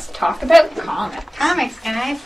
let's talk about comics. Comics, guys.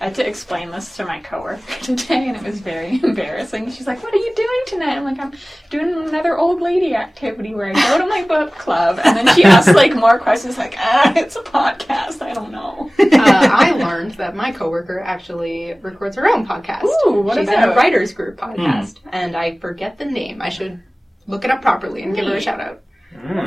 I had to explain this to my coworker today, and it was very embarrassing. She's like, "What are you doing tonight?" I'm like, "I'm doing another old lady activity where I go to my book club." And then she asked like more questions, like, "Ah, it's a podcast. I don't know." Uh, I learned that my coworker actually records her own podcast. Ooh, what She's in a writers group podcast, and I forget the name. I should look it up properly and give her a shout out.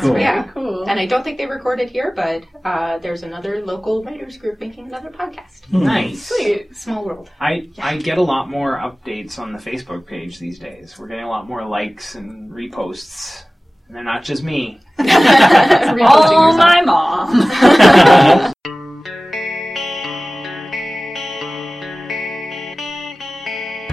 Cool. Yeah. cool. And I don't think they recorded here, but uh, there's another local writers group making another podcast. Nice. Sweet. Small world. I, I get a lot more updates on the Facebook page these days. We're getting a lot more likes and reposts. And they're not just me. Reposting Oh, my mom.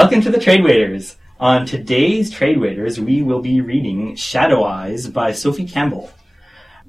Welcome to the Trade Waiters. On today's Trade Waiters, we will be reading Shadow Eyes by Sophie Campbell.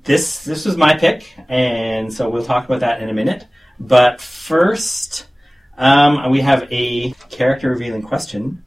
This this was my pick, and so we'll talk about that in a minute. But first, um, we have a character revealing question.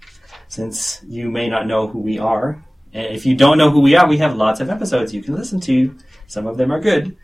Since you may not know who we are, and if you don't know who we are, we have lots of episodes you can listen to. Some of them are good.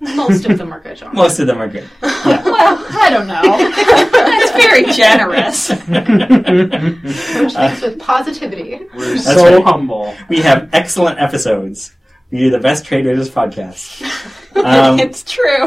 Most of them are good, John. Most of them are good. Yeah. well, I don't know. That's very generous. Approach things with positivity. We're That's so right. humble. We have excellent episodes. We do the best Trade Waiters podcast. Um, it's true.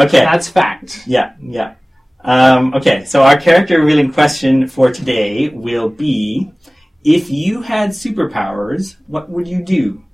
okay. That's fact. Yeah, yeah. Um, okay, so our character revealing question for today will be if you had superpowers, what would you do?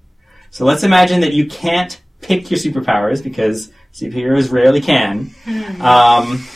So let's imagine that you can't pick your superpowers because superheroes rarely can. Um,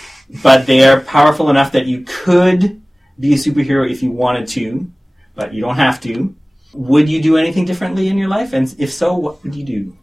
but they are powerful enough that you could be a superhero if you wanted to, but you don't have to. Would you do anything differently in your life? And if so, what would you do?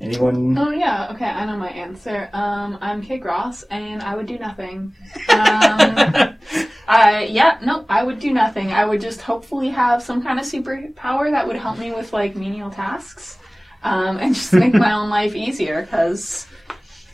Anyone? Oh yeah, okay, I know my answer. Um, I'm Kate Gross, and I would do nothing. Um, I yeah, no, I would do nothing. I would just hopefully have some kind of superpower that would help me with like menial tasks, um, and just make my own life easier. Because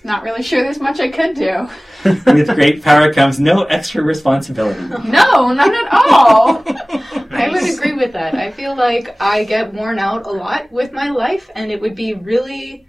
not really sure there's much I could do. With great power comes no extra responsibility. No, not at all. I would agree with that. I feel like I get worn out a lot with my life, and it would be really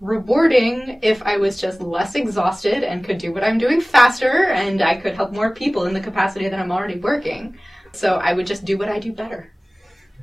rewarding if I was just less exhausted and could do what I'm doing faster, and I could help more people in the capacity that I'm already working. So I would just do what I do better.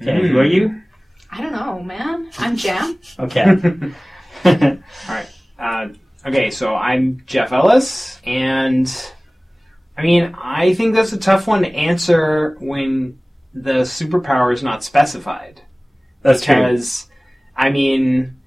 Okay, who are you? I don't know, man. I'm Jam. Okay. All right. Uh, okay, so I'm Jeff Ellis, and I mean, I think that's a tough one to answer when the superpower is not specified. That's true. because I mean,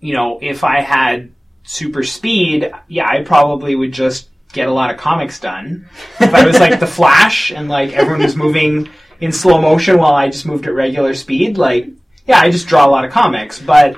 you know, if I had super speed, yeah, I probably would just get a lot of comics done. If I was like the Flash and like everyone was moving in slow motion while I just moved at regular speed, like yeah, I just draw a lot of comics. But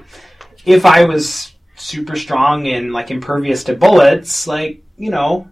if I was super strong and like impervious to bullets, like you know,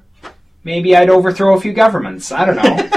maybe I'd overthrow a few governments. I don't know.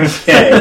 okay.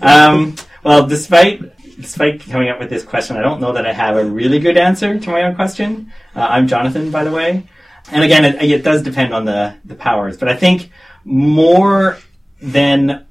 Um, well, despite despite coming up with this question, I don't know that I have a really good answer to my own question. Uh, I'm Jonathan, by the way, and again, it, it does depend on the the powers, but I think more than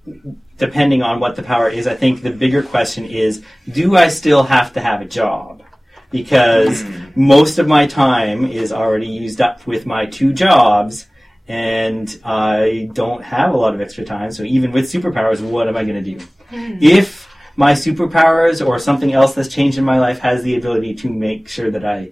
depending on what the power is, I think the bigger question is: Do I still have to have a job? Because hmm. most of my time is already used up with my two jobs, and I don't have a lot of extra time. So even with superpowers, what am I going to do? Hmm. If my superpowers or something else that's changed in my life has the ability to make sure that I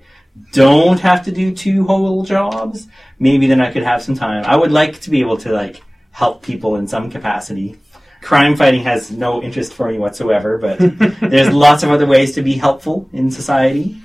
don't have to do two whole jobs, maybe then I could have some time. I would like to be able to like help people in some capacity. Crime fighting has no interest for me whatsoever, but there's lots of other ways to be helpful in society.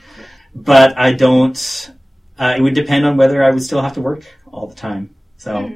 But I don't. Uh, it would depend on whether I would still have to work all the time. So.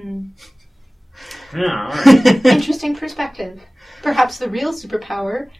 yeah, all right. Interesting perspective. Perhaps the real superpower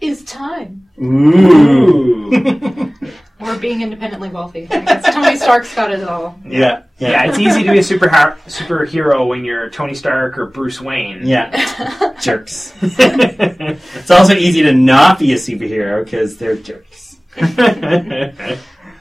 is time. Ooh. Or being independently wealthy. I guess Tony Stark's got it all. Yeah, Yeah, yeah, it's easy to be a super superhero when you're Tony Stark or Bruce Wayne. yeah. jerks. It's also easy to not be a superhero because they're jerks.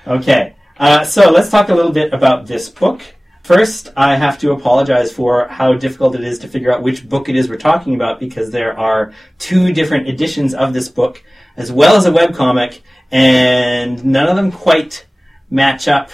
Okay, uh, so let's talk a little bit about this book. First, I have to apologize for how difficult it is to figure out which book it is we're talking about because there are two different editions of this book, as well as a webcomic, and none of them quite match up.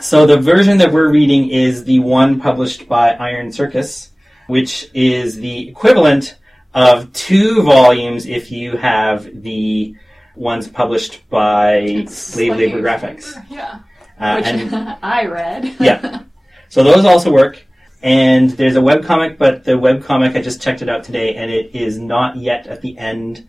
So the version that we're reading is the one published by Iron Circus, which is the equivalent of two volumes if you have the ones published by Slave Labor Graphics. Yeah. Uh, Which and I read. yeah. So those also work. And there's a webcomic, but the webcomic, I just checked it out today, and it is not yet at the end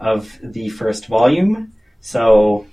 of the first volume. So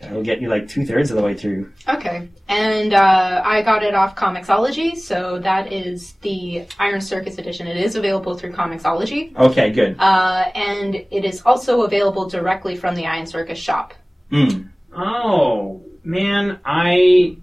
it'll get you like two thirds of the way through. Okay. And uh, I got it off Comixology, so that is the Iron Circus edition. It is available through Comixology. Okay, good. Uh, and it is also available directly from the Iron Circus shop. Mm. Oh man, I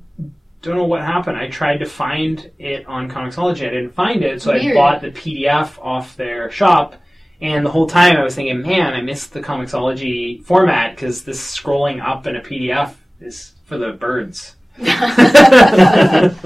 don't know what happened. I tried to find it on Comixology. I didn't find it, so I bought the PDF off their shop. And the whole time I was thinking, man, I missed the Comixology format because this scrolling up in a PDF is for the birds.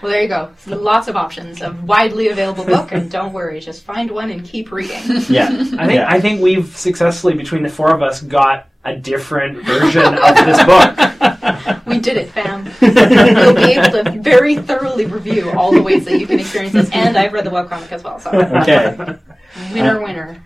Well, there you go. Lots of options. of widely available book, and don't worry, just find one and keep reading. Yeah. I think Yeah. I think we've successfully between the four of us got a different version of this book. We did it, fam. You'll be able to very thoroughly review all the ways that you can experience this, and I've read the webcomic as well, so Okay. Winner, winner.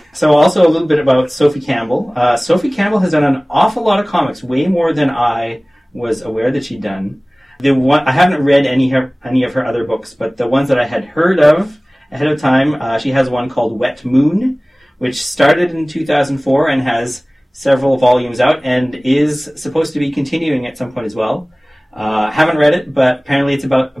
So also a little bit about Sophie Campbell. Uh, Sophie Campbell has done an awful lot of comics, way more than I was aware that she'd done. The one I haven't read any her, any of her other books, but the ones that I had heard of ahead of time, uh, she has one called Wet Moon, which started in 2004 and has several volumes out and is supposed to be continuing at some point as well. Uh, haven't read it, but apparently it's about a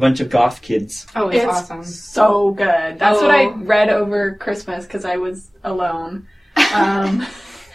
bunch of goth kids. Oh, it's, It's awesome. so good. That's what I Oh. read over Christmas because I was alone. Um,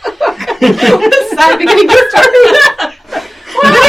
Sad beginning to start.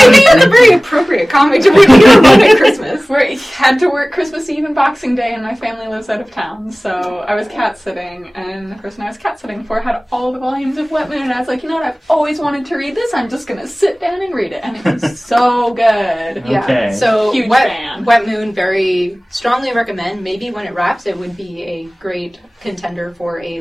Well, I think it's a very appropriate comic to read around at Christmas. we had to work Christmas Eve and Boxing Day, and my family lives out of town, so I was cat sitting, and the person I was cat sitting for had all the volumes of Wet Moon, and I was like, you know what, I've always wanted to read this, I'm just gonna sit down and read it, and it was so good. Yeah. So Huge Wet, fan. Wet Moon, very strongly recommend. Maybe when it wraps, it would be a great contender for a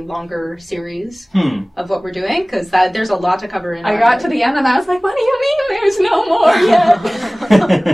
longer series Hmm. of what we're doing because there's a lot to cover in. I got book. to the end, and I was like, what do you mean there's no more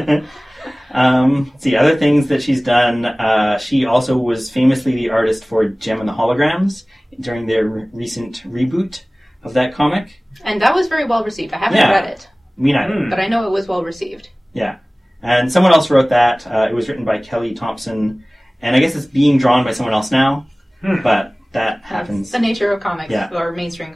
yet? um, let's see other things that she's done. Uh, she also was famously the artist for Jem and the Holograms during their re- recent reboot of that comic. and that was very well received. I haven't Yeah. read it, Me neither. Hmm. but I know it was well received. Yeah, and someone else wrote that. Uh, it was written by Kelly Thompson, and I guess it's being drawn by someone else now. Hmm. But that That's happens. the nature of comics, Yeah. or mainstream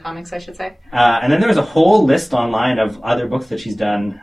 comics, I should say. Uh, and then there was a whole list online of other books that she's done.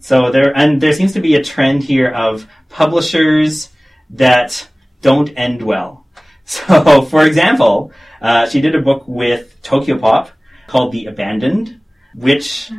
So there, and there seems to be a trend here of publishers that don't end well. So, for example, uh, she did a book with Tokyo Pop called The Abandoned, which.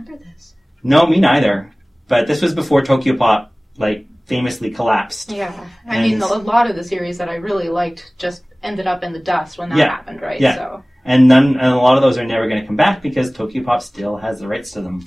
No, me neither. But this was before Tokyo Pop like famously collapsed. Yeah, I And- mean, a lot of the series that I really liked just ended up in the dust when that Yeah. happened, right? Yeah. So And none, and a lot of those are never going to come back because Tokyo Pop still has the rights to them.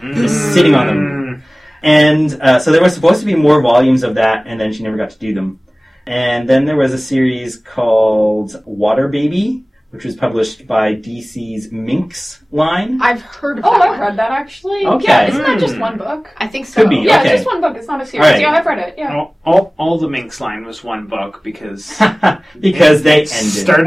Just sitting on them. And uh, so there was supposed to be more volumes of that, and then she never got to do them. And then there was a series called Water Baby, which was published by DC's Minx line. I've heard of oh, that I've one. read that actually. Okay. Yeah, isn't that just Hmm. one book? I think so. Could be. Yeah, Okay. just one book. It's not a series. Alright. Yeah, I've read it. Yeah. All, all, all the Minx line was one book because because they it ended. started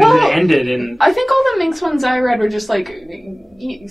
Well- and ended in I think all the Minx ones I read were just like y-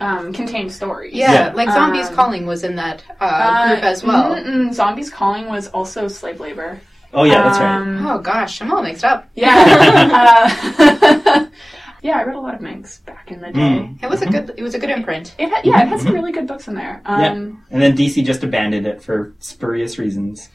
um, contained stories. Yeah, Yeah. like Zombies Um, Calling was in that uh, Uh, group as well. mm-mm, Zombies Calling was also slave labor. oh yeah, that's right. Um, Oh gosh, I'm all mixed up. Yeah. uh, yeah, I read a lot of Minx back in the day. Mm. It was a good. It was a good imprint. It had, yeah, it had some really good books in there. Um, And then DC just abandoned it for spurious reasons.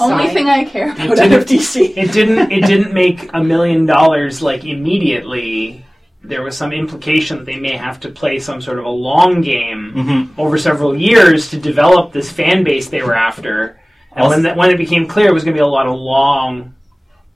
Only thing I care about out of DC. it didn't it didn't make a million dollars like immediately there was some implication that they may have to play some sort of a long game Mhm. over several years to develop this fan base they were after. And when that, when it became clear it was going to be a lot of long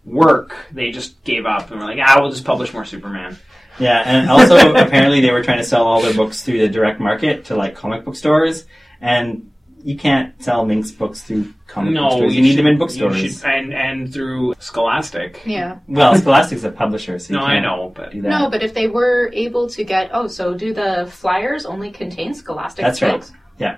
work, they just gave up and were like, "Ah, we'll just publish more Superman." Yeah, and also apparently they were trying to sell all their books through the direct market to like comic book stores, and you can't sell Minx books through comic book No, stores. You, need should- them in bookstores. should- and and through Scholastic. Yeah. Well, Scholastic's a publisher, so you No, I can't know, but do that. No, but if they were able to get, oh, so do the flyers only contain Scholastic That's right. books? Yeah.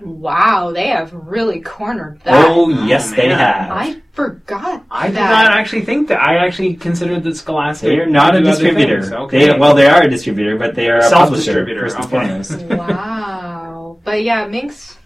Wow, they have really cornered that. oh yes, Oh, they have. I forgot. I did not actually think that. I actually considered that Scholastic. They're not a would do other distributor. Okay. They, well, they are a distributor, but they are a publisher Self-distributor, first and okay. foremost. Wow. But yeah, Minx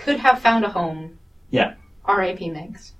could have found a home. Yeah. R.I.P. Minx.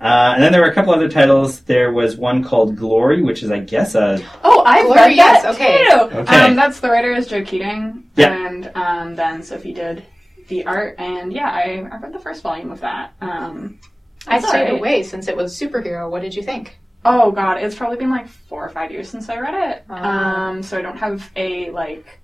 Uh, and then there were a couple other titles. There was one called Glory, which is, I guess, a Oh, I've Glory, read yes, that okay. too. Okay. Um, that's the writer is Joe Keatinge, Yeah. and um, then Sophie did the art, and yeah, I, I read the first volume of that. Um, I stayed alright. away since it was superhero. What did you think? Oh god, it's probably been like four or five years since I read it. Ah. Um, so I don't have a like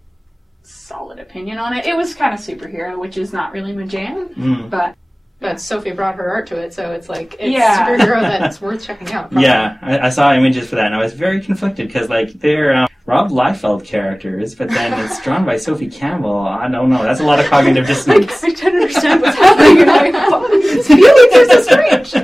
solid opinion on it. It was kind of superhero, which is not really my jam, mm, but But Sophie brought her art to it, so it's like it's Yeah. superhero that's worth checking out. probably. yeah. I, I saw images for that, and I was very conflicted because, like, they're um, Rob Liefeld characters, but then it's drawn by Sophie Campbell. I don't know. That's a lot of cognitive Like, dissonance. I don't understand what's happening. And I, oh, these feelings are so strange.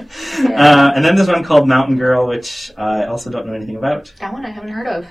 Uh, and then there's one called Mountain Girl, which I also don't know anything about. That one I haven't heard of.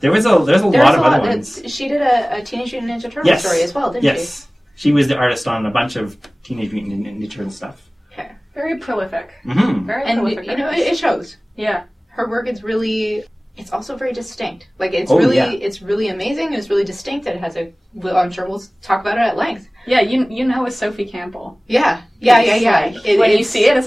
There was a there's a There's lot a of lot. other ones. It's- She did a, a Teenage Mutant Ninja Turtle Yes. story as well, didn't she? Yes, she was the artist on a bunch of Teenage Mutant Ninja Turtle stuff. Okay, very prolific. Mm-hmm. Very she? And prolific. you know, it, it shows. yeah. Her work is really. It's also very distinct. Like it's Oh, really, yeah. it's really amazing. It's really distinct. It has a. Well, I'm sure we'll talk about it at length. Yeah, you you know it's Sophie Campbell. Yeah, yeah, yeah, It's yeah. like, It- when you see it, it's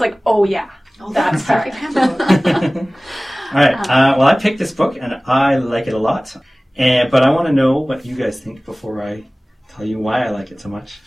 like, oh yeah, oh, that's Sophie her. Campbell. All right. Uh, well, I picked this book and I like it a lot, and but I want to know what you guys think before I tell you why I like it so much.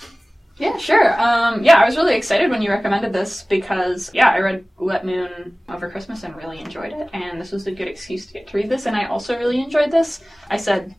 Yeah, sure. Um, yeah, I was really excited when you recommended this because, yeah, I read Wet Moon over Christmas and really enjoyed it, and this was a good excuse to get to read this, and I also really enjoyed this. I said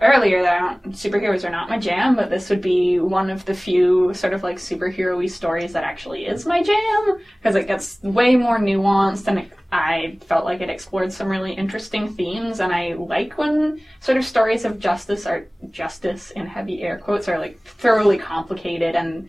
earlier that superheroes are not my jam, but this would be one of the few sort of like superhero-y stories that actually is my jam, because it gets way more nuanced, and it, I felt like it explored some really interesting themes, and I like when sort of stories of justice are justice in heavy air quotes are like thoroughly complicated and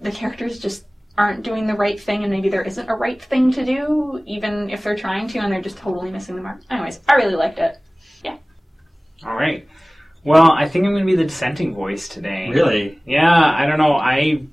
the characters just aren't doing the right thing and maybe there isn't a right thing to do even if they're trying to and they're just totally missing the mark anyways i really liked it Yeah. All right. Well, I think I'm going to be the dissenting voice today. Really? Yeah, I don't know. I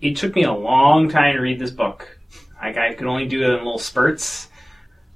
it took me a long time to read this book. Like I could only do it in little spurts.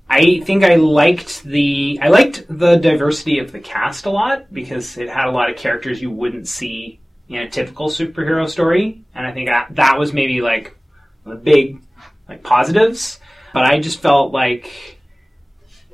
I think I liked the I liked the diversity of the cast a lot because it had a lot of characters you wouldn't see in a typical superhero story, and I think that that was maybe like the big like positives. But I just felt like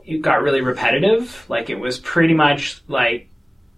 it got really repetitive. Like it was pretty much like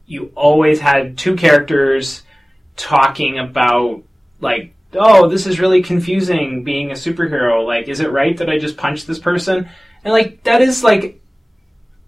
you always had two characters talking about like oh this is really confusing being a superhero. Like is it right that i just punched this person? And like that is like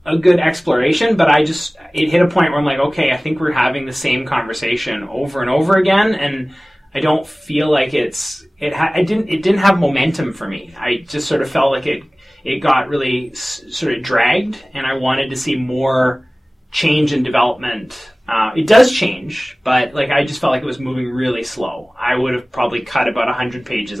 a good exploration but i just it hit a point where i'm like okay i think we're having the same conversation over and over again and i don't feel like it's it ha- I didn't it didn't have momentum for me. I just sort of felt like it it got really s- sort of dragged and i wanted to see more change and development. Uh, it does change, but like I just felt like it was moving really slow. I would have probably cut about hundred pages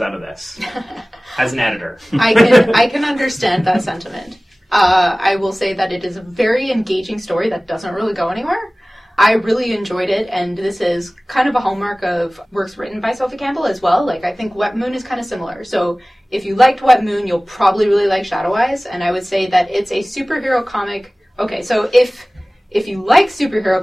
out of this as an editor. I can I can understand that sentiment. Uh, I will say that it is a very engaging story that doesn't really go anywhere. I really enjoyed it, and this is kind of a hallmark of works written by Sophie Campbell as well. Like I think Wet Moon is kind of similar. So if you liked Wet Moon, you'll probably really like Shadow Eyes, and I would say that it's a superhero comic. Okay, so if if you like superhero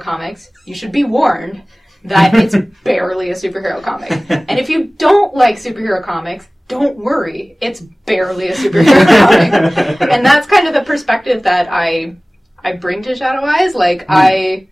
comics, you should be warned that it's barely a superhero comic. And if you don't like superhero comics, don't worry, it's barely a superhero comic. And that's kind of the perspective that I I bring to Shadow Eyes. Like I,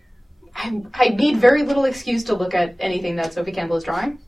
I I need very little excuse to look at anything that Sophie Campbell is drawing.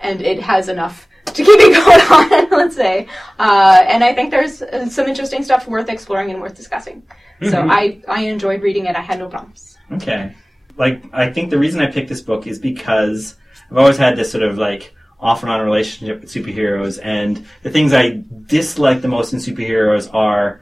and it has enough to keep it going on, let's say. Uh, and I think there's uh, some interesting stuff worth exploring and worth discussing. So Mhm. I, I enjoyed reading it. I had no problems. Okay. Like, I think the reason I picked this book is because I've always had this sort of like off and on relationship with superheroes, and the things I dislike the most in superheroes are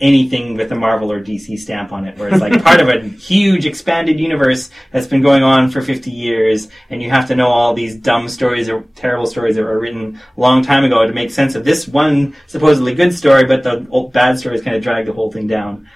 anything with a Marvel or DC stamp on it, where it's like part of a huge expanded universe that's been going on for 50 years, and you have to know all these dumb stories or terrible stories that were written a long time ago to make sense of this one supposedly good story, but the old bad stories kind of drag the whole thing down.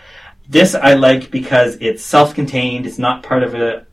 This I like because it's self-contained. It's not part of a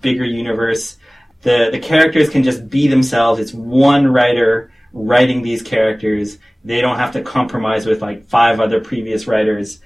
bigger universe. The the characters can just be themselves. It's one writer writing these characters. They don't have to compromise with like five other previous writers.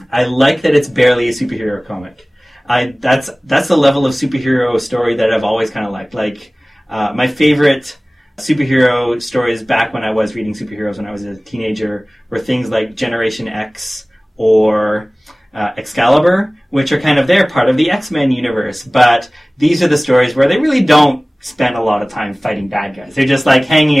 I like that it's barely a superhero comic. I that's that's the level of superhero story that I've always kind of liked. Like uh, my favorite superhero stories back when I was reading superheroes when I was a teenager were things like Generation X or uh, Excalibur, which are kind of they're part of the X Men universe. But these are the stories where they really don't spend a lot of time fighting bad guys. They're just like hanging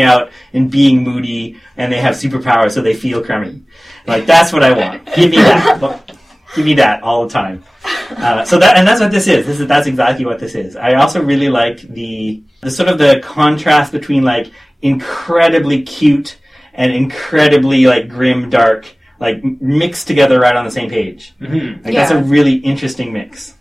out and being moody, and they have superpowers, so they feel crummy. Like that's what I want. Give me that. Give me that all the time. Uh, so that and that's what this is. This is that's exactly what this is. I also really like the the sort of the contrast between like incredibly cute and incredibly like grim dark like mixed together right on the same page. Mm-hmm. Like that's a really interesting mix.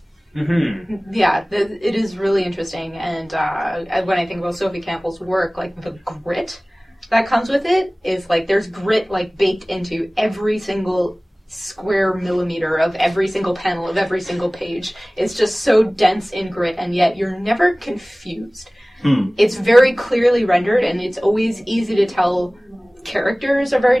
Mm-hmm. Yeah, the, it is really interesting. And uh, when I think about Sophie Campbell's work, like the grit that comes with it is like there's grit like baked into every single square millimeter of every single panel of every single page. It's just so dense in grit, and yet you're never confused. Hmm. It's very clearly rendered, and it's always easy to tell characters are very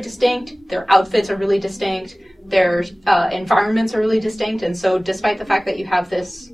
distinct, their outfits are really distinct, their uh, environments are really distinct, and so despite the fact that you have this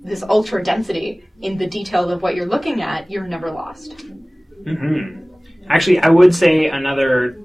this ultra density in the detail of what you're looking at, you're never lost. Mm-hmm. Actually, I would say another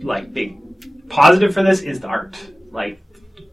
like big positive for this is the art. Like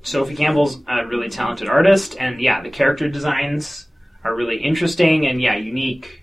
Sophie Campbell's a really talented artist, and yeah, the character designs are really interesting and yeah, unique.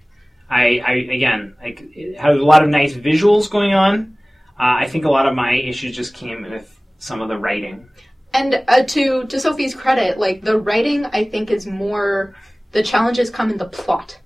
I, I again, like it has a lot of nice visuals going on. Uh, I think a lot of my issues just came with some of the writing. And uh, to to Sophie's credit, like the writing, I think is more the challenges come in the plot.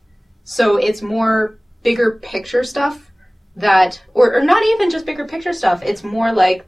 So it's more bigger picture stuff that, or, or not even just bigger picture stuff. It's more like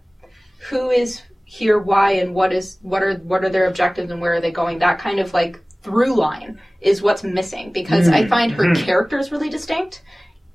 who is here, why, and what is what are what are their objectives and where are they going. That kind of like through line is what's missing because I Mm, find her mhm. characters really distinct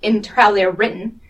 in how they're written,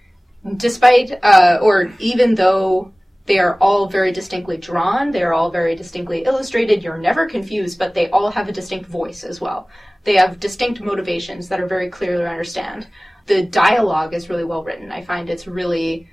despite uh, or even though they are all very distinctly drawn. They're all very distinctly illustrated. You're never confused, but they all have a distinct voice as well. They have distinct motivations that are very clear to understand. The dialogue is really well written. I find it's really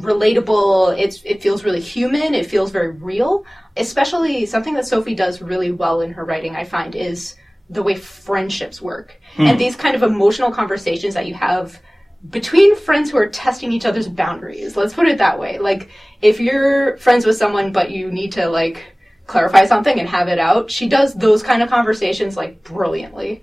relatable. It's it feels really human. It feels very real. Especially something that Sophie does really well in her writing. I find is the way friendships work hmm. and these kind of emotional conversations that you have between friends who are testing each other's boundaries. Let's put it that way. Like if you're friends with someone but you need to like clarify something and have it out, she does those kind of conversations like brilliantly.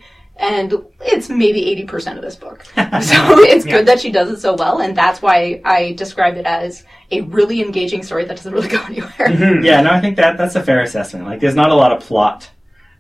And it's maybe 80% of this book. so it's Yeah. good that she does it so well and that's why I describe it as a really engaging story that doesn't really go anywhere. Yeah, no, I think that that's a fair assessment. Like, there's not a lot of plot.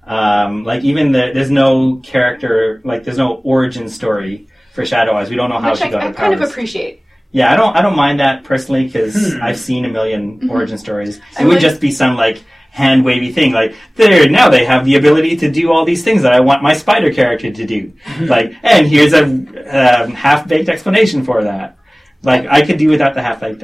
Um, like, even the, there's no character, like, there's no origin story for Shadow Eyes. We don't know how Which she I, got I her powers. I kind of appreciate. Yeah, I don't, I don't mind that personally because Hmm. I've seen a 1000000 origin stories. It I would like- just be some like hand wavy thing, like there now they have the ability to do all these things that I want my spider character to do. like, and here's a um, half baked explanation for that. Like, I could do without the half baked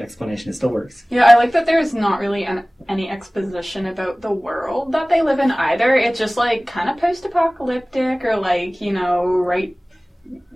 explanation. It still works. Yeah, I like that there's not really an, any exposition about the world that they live in either. It's just like kind of post-apocalyptic or like, you know, right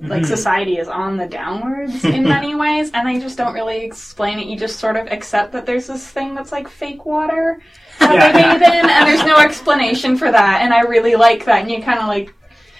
like society is on the downwards in many ways and they just don't really explain it. You just sort of accept that there's this thing that's like fake water that Yeah. they bathe in and there's no explanation for that and I really like that and you kind of like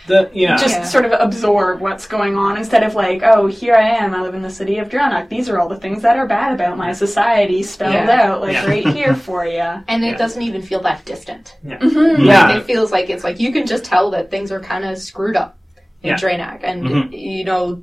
The yeah. just Yeah. sort of absorb what's going on instead of like, oh, here I am, I live in the city of Dranok. These are all the things that are bad about my society spelled Yeah. out, like Yeah. right here for you. And it Yeah. doesn't even feel that distant. Mm-hmm. yeah. Like, it feels like it's like you can just tell that things are kind of screwed up in Yeah. And Mhm. you know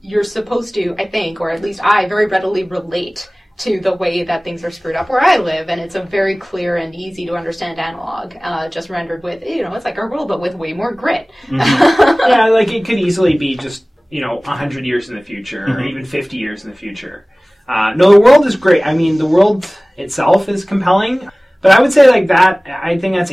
you're supposed to, I think, or at least I very readily relate to the way that things are screwed up where I live, and it's a very clear and easy to understand analog, uh, just rendered with, you know, it's like our world, but with way more grit. yeah, like it could easily be just you know hundred years in the future, or even fifty years in the future. Uh, no, the world is great. I mean, the world itself is compelling. But I would say like that. I think that's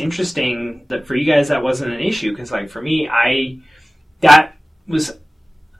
interesting that for you guys that wasn't an issue because like for me, I that was uh,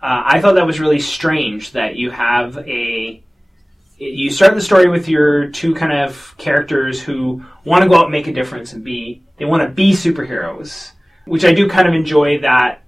I thought that was really strange that you have a you start the story with your two kind of characters who want to go out and make a difference and be they want to be superheroes, which I do kind of enjoy that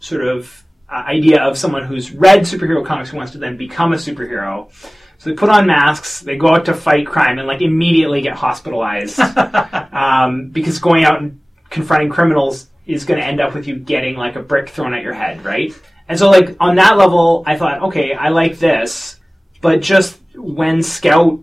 sort of uh, idea of someone who's read superhero comics who wants to then become a superhero. So they put on masks, they go out to fight crime, and like immediately get hospitalized um, because going out and confronting criminals is going to end up with you getting like a brick thrown at your head, right? And so like on that level, I thought, okay, I like this, but just when Scout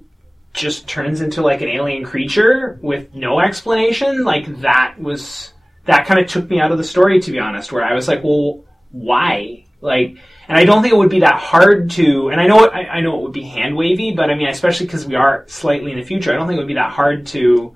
just turns into like an alien creature with no explanation, like that was that kind of took me out of the story to be honest. Where I was like, well, why? Like, and I don't think it would be that hard to. And I know it, I, I know it would be hand wavy, but I mean, especially because we are slightly in the future, I don't think it would be that hard to.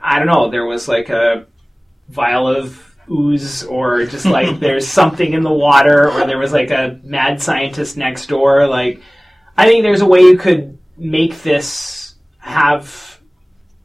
I don't know. There was like a vial of ooze, or just like there's something in the water, or there was like a mad scientist next door. Like, I think there's a way you could make this have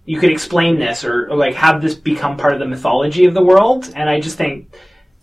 you could explain this or, or, like have this become part of the mythology of the world. And I just think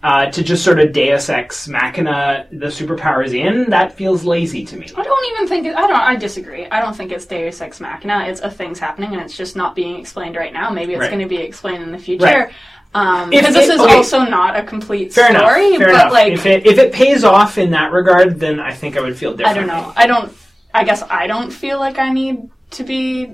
uh, to just sort of Deus Ex Machina the superpowers in that feels lazy to me. I don't even think it, I don't. I disagree. I don't think it's Deus Ex Machina. It's a thing's happening and it's just not being explained right now. Maybe it's Right. going to be explained in the future. Right. Um, because this is okay. also not a complete Fair story, enough. Fair but enough. like if it if it pays off in that regard, then I think I would feel different. I don't know. I don't. I guess I don't feel like I need to be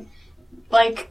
like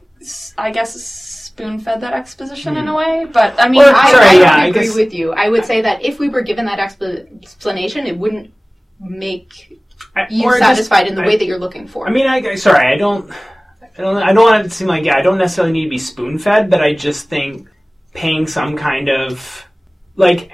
I guess spoon fed that exposition in a way. But I mean, Well, I, Sorry, I yeah, I agree guess- with you. I would say that if we were given that expl- explanation, it wouldn't make I, you or just- satisfied in the way that you're looking for. I mean, I I- sorry, I don't, I don't, I don't want it to seem like yeah, I don't necessarily need to be spoon fed, but I just think paying some kind of like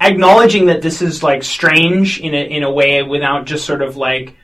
acknowledging that this is like strange in a in a way without just sort of like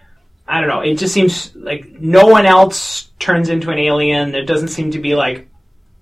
I don't know. It just seems like no one else turns into an alien. There doesn't seem to be like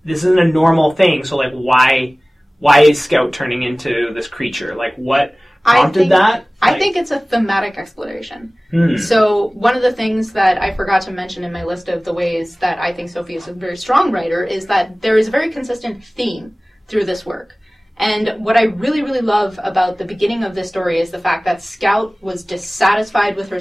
this isn't a normal thing. So like why why is Scout turning into this creature? Like what I think- that? I Like, think it's a thematic exploration. hmm. So one of the things that I forgot to mention in my list of the ways that I think Sophie is a very strong writer is that there is a very consistent theme through this work. And what I really, really love about the beginning of this story is the fact that Scout was dissatisfied with her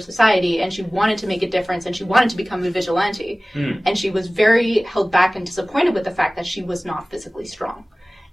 society and she wanted to make a difference and she wanted to become a vigilante. And she was very held back and disappointed with the fact that she was not physically strong.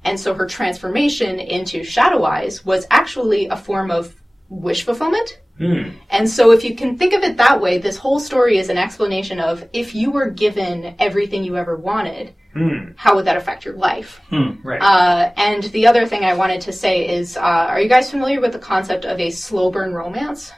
And so her transformation into Shadow Eyes was actually a form of wish fulfillment. Hmm. And so, if you can think of it that way, this whole story is an explanation of if you were given everything you ever wanted, Hmm. how would that affect your life? Right. Uh, and the other thing I wanted to say is uh, are you guys familiar with the concept of a slow burn romance?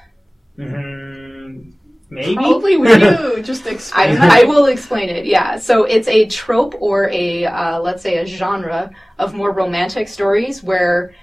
Mhm. Maybe. probably just I, explain that? I will explain it, yeah. So, it's a trope or a, uh, let's say, a genre of more romantic stories where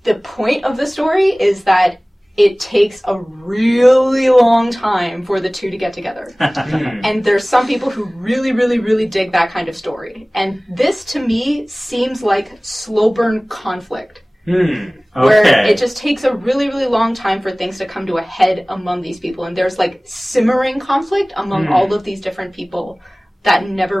the point of the story is that it takes a really long time for the two to get together. And there's some people who really, really, really dig that kind of story. And this to me seems like slow burn conflict, Hmm. where it just takes a really, really long time for things to come to a head among these people. And there's like simmering conflict among Hmm. all of these different people that never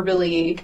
really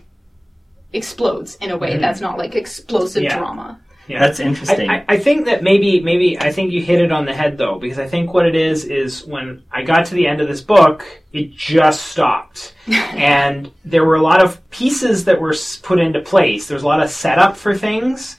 explodes in a way mm-hmm. that's not like explosive. Yeah. drama. Yeah. That's interesting. I, I, I think that maybe maybe I think you hit it on the head though because I think what it is is when I got to the end of this book it just stopped and there were a lot of pieces that were put into place there was a lot of setup for things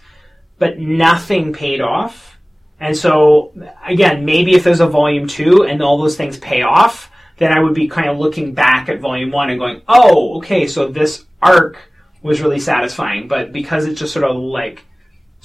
but nothing paid off and so again maybe if there's a volume 2 and all those things pay off then I would be kind of looking back at volume 1 and going oh okay so this arc was really satisfying but because it just sort of like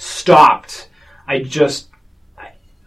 stopped, I just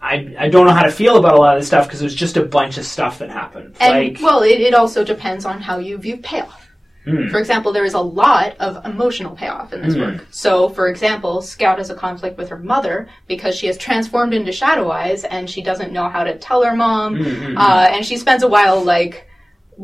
I, I, don't know how to feel about a lot of this stuff because it was just a bunch of stuff that happened. And like well, it, it also depends on how you view payoff. Mm. For example, there is a lot of emotional payoff in this Mm. work. So, for example, Scout has a conflict with her mother because she has transformed into Shadow Eyes and she doesn't know how to tell her mom. Mm, mm, Uh, and she spends a while like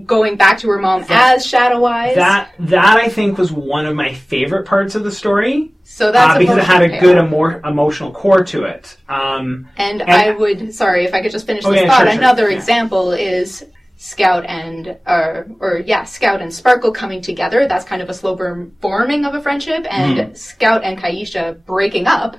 going back to her mom That- as Shadow Eyes. That that I think was one of my favorite parts of the story so that's uh, because it had a emotional good emo- emotional core to it. Um, And, And- I would, sorry, if I could just finish Oh, this yeah, thought. sure, sure, Another yeah. example is Scout and, or, or yeah, Scout and Sparkle coming together. That's kind of a slow burn forming of a friendship. And Mm-hmm. Scout and Kaisha breaking up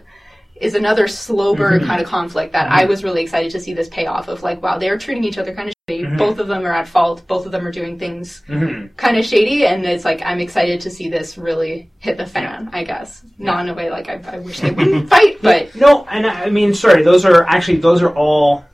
is another slow burn Mm-hmm. kind of conflict that I was really excited to see this payoff of like, wow, they're treating each other kind of shady. Mm-hmm. Both of them are at fault. Both of them are doing things mhm. kind of shady. And it's like, I'm excited to see this really hit the fan, I guess. Not in a way like I, I wish they wouldn't fight, but No, and I I mean, sorry, those are actually those are all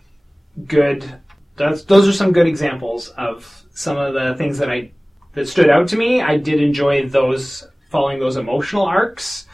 good. That's those are some good examples of some of the things that I that stood out to me. I did enjoy those following those emotional arcs,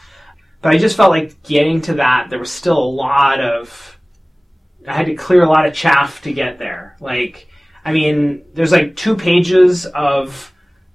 but I just felt like getting to that there was still a lot of I had to clear a lot of chaff to get there. Like, I mean, there's like two pages of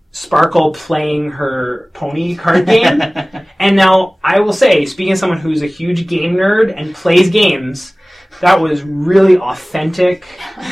Sparkle playing her pony card game. And now I will say, speaking as someone who's a huge game nerd and plays games, that was really authentic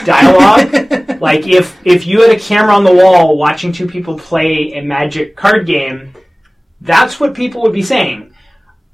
dialogue. like if if you had a camera on the wall watching two people play a magic card game, that's what people would be saying.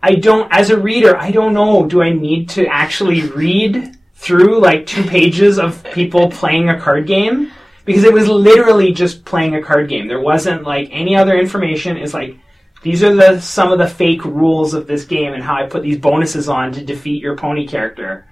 I don't as a reader, I don't know, do I need to actually read through like two pages of people playing a card game? Because it was literally just playing a card game. There wasn't like any other information. It's like these are the some of the fake rules of this game and how I put these bonuses on to defeat your pony character.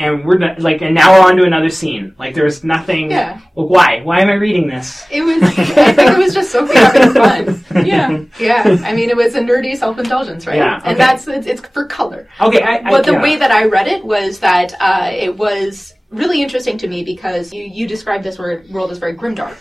And we're not, like, and now we're on to another scene. Like, there's nothing. Yeah. Well, why? Why am I reading this? it was, I think it was just so having fun. Yeah. Yeah, I mean, it was a nerdy self-indulgence, right? Yeah, okay. And that's it's, it's for color. Okay, I. I But the yeah. way that I read it was that uh, it was really interesting to me because you you described this wor- world as very grimdark,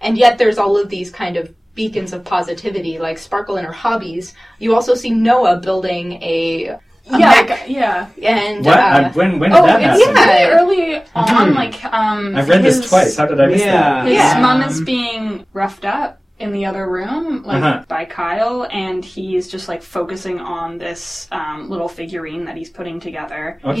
and yet there's all of these kind of beacons of positivity, like Sparkle and her hobbies. You also see Noah building a Yeah. mech, like, yeah. and What? uh, when when did Oh, that it's happen? yeah. really early on. Like, um, I've read his, this twice. How did I miss Yeah. His Yeah. mom is being roughed up in the other room, like Uh-huh. by Kyle, and he's just like focusing on this um, little figurine that he's putting together. Okay,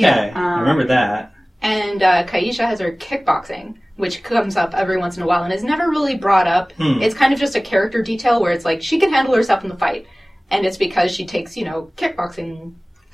Yeah. I Um, remember that. and uh, Kaisha has her kickboxing, which comes up every once in a while and is never really brought up. Hmm. It's kind of just a character detail where it's like she can handle herself in the fight, and it's because she takes you know kickboxing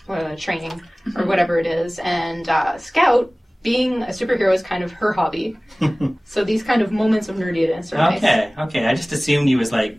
uh, training Mm-hmm. or whatever it is. And uh, Scout, being a superhero, is kind of her hobby. so these kind of moments of nerdiness are nice. Okay, okay. I just assumed he was like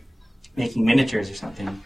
making miniatures or something.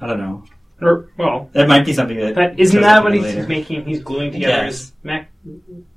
I don't know. Or, well, That might be something that. that isn't that what he's later. making? He's gluing together Yes. his mech.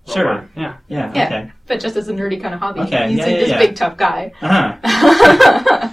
Sure. robot. Yeah. Yeah. Yeah. Okay. But just as a nerdy kind of hobby, Okay, he's yeah, like yeah, this yeah. big tough guy. Uh huh.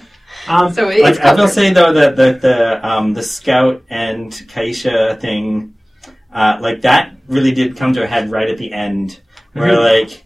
Um, So it's Like, I will say though that the the um, the scout and Kaisha thing, uh, like that really did come to a head right at the end, where Mhm. like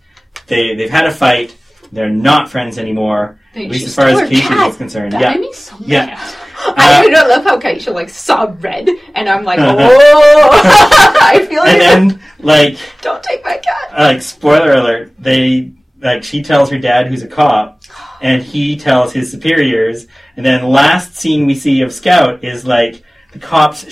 they they've had a fight, they're not friends anymore, They- at least as far as stole her Kaisha is concerned. That yeah, me so Yeah. mad. I, Uh, mean, I love how Kaisha like saw red, and I'm like, oh, I feel and then like Don't take my cat. uh, like spoiler alert, they like she tells her dad who's a cop, and he tells his superiors, and then last scene we see of Scout is like the cops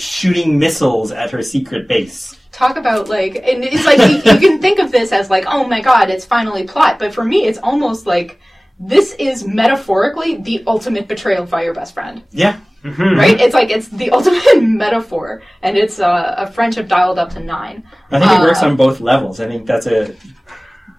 shooting missiles at her secret base. Talk about like, and it's like you, you can think of this as like, oh my god, it's finally plot, but for me, it's almost like this is metaphorically the ultimate betrayal by your best friend, Yeah, mhm. right? It's like it's the ultimate metaphor, and it's uh, a friendship dialed up to nine. I think it works Uh, on both levels. I think that's a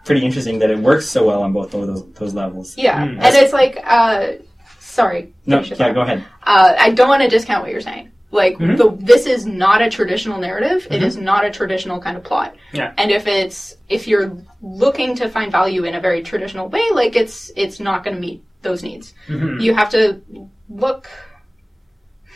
pretty interesting that it works so well on both of those, those levels. Yeah, Mm. and it's like, uh, sorry, No, yeah, thought. go ahead. uh, I don't want to discount what you're saying. Like Mhm. the, this is not a traditional narrative. It Mhm. is not a traditional kind of plot. Yeah. And if it's if you're looking to find value in a very traditional way, like it's it's not going to meet those needs. Mhm. You have to look.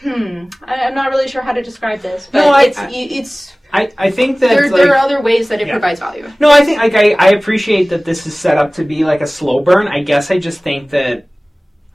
Hmm. I, I'm not really sure how to describe this, but No, I- it's I- it's I, I think that there, like, there are other ways that it Yeah. provides value. No, I think like I, I appreciate that this is set up to be like a slow burn. I guess I just think that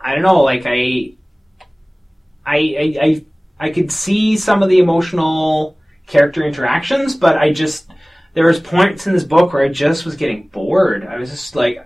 I don't know, like I I I I, I could see some of the emotional character interactions, but I just there was points in this book where I just was getting bored. I was just like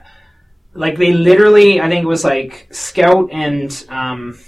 like they literally, I think it was like Scout and um,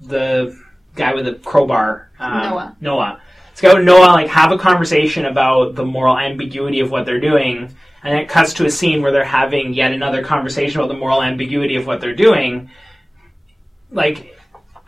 the guy with a crowbar, um, Noah. Noah. Scout and Noah like have a conversation about the moral ambiguity of what they're doing, and it cuts to a scene where they're having yet another conversation about the moral ambiguity of what they're doing. Like,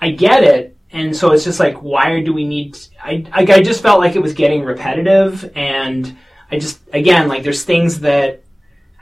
I get it, and so it's just like, why do we need? I I, I just felt like it was getting repetitive, and I just again like there's things that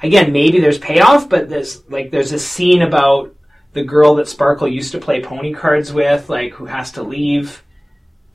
again maybe there's payoff, but there's like there's a scene about the girl that Sparkle used to play pony cards with, like who has to leave,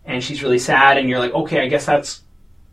and she's really sad, and you're like, okay, I guess that's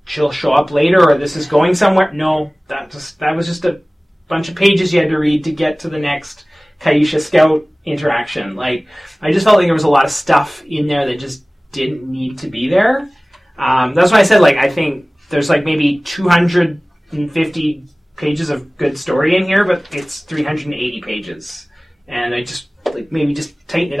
she'll show up later, or this is going somewhere. No, that just that was just a bunch of pages you had to read to get to the next Kaisha Scout interaction. Like, I just felt like there was a lot of stuff in there that just didn't need to be there. Um, that's why I said, like, I think there's like maybe 250 pages of good story in here, but it's 380 pages. And I just, like, maybe just tighten it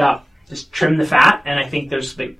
up, just trim the fat, and I think there's, like,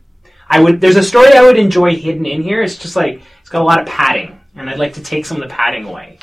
I would, there's a story I would enjoy hidden in here. It's just like, it's got a lot of padding, and I'd like to take some of the padding away.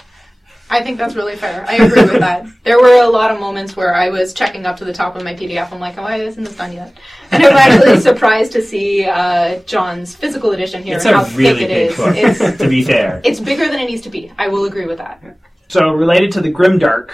I think that's really fair. I agree with that. There were a lot of moments where I was checking up to the top of my PDF. I'm like, why isn't this done yet? And I'm actually surprised to see uh, John's physical edition here It's and a how really thick it big is. book, It's to be fair. it's bigger than it needs to be. I will agree with that. So related to the Grimdark,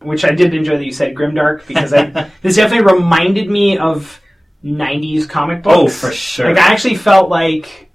which I did enjoy that you said Grimdark because I, this definitely reminded me of '90s comic books. Oh, for sure. Like I actually felt like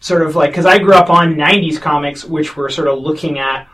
sort of like because I grew up on '90s comics, which were sort of looking at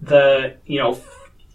the you know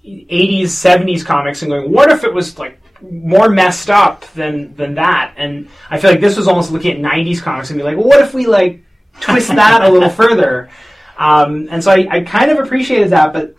'80s, '70s comics and going, what if it was like more messed up than than that? And I feel like this was almost looking at '90s comics and be like, well, what if we like twist that a little further? Um, and so I, I kind of appreciated that, but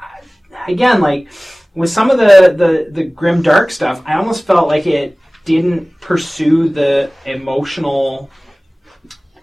again, like with some of the, the, the grim dark stuff, I almost felt like it didn't pursue the emotional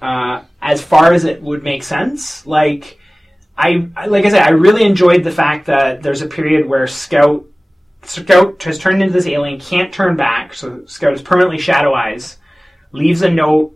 uh, as far as it would make sense. Like I, like I said, I really enjoyed the fact that there's a period where Scout Scout has turned into this alien, can't turn back, so Scout is permanently Shadow Eyes, leaves a note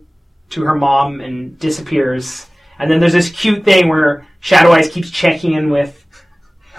to her mom and disappears. And then there's this cute thing where Shadow Eyes keeps checking in with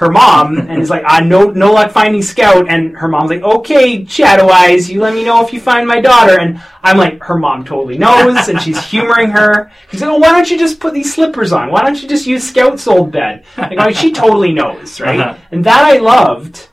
her mom and is like, ah, no, no luck finding Scout. And her mom's like, okay, Shadow Eyes, you let me know if you find my daughter. And I'm like, her mom totally knows, and she's humoring her. She's like, oh, why don't you just put these slippers on? Why don't you just use Scout's old bed? Like, like, she totally knows, right? Uh-huh. And that I loved,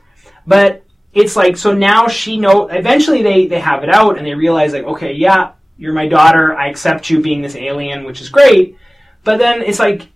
but it's like, so now she know. Eventually, they they have it out and they realize like, okay, yeah, you're my daughter. I accept you being this alien, which is great. But then it's like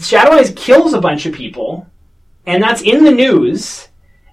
Shadow Eyes kills a bunch of people, and that's in the news.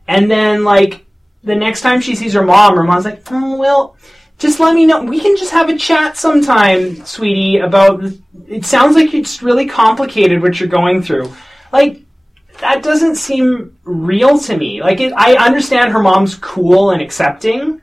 And then like the next time she sees her mom, her mom's like, "Oh well, just let me know. We can just have a chat sometime, sweetie. About it sounds like it's really complicated what you're going through. Like that doesn't seem real to me. Like it, I understand her mom's cool and accepting."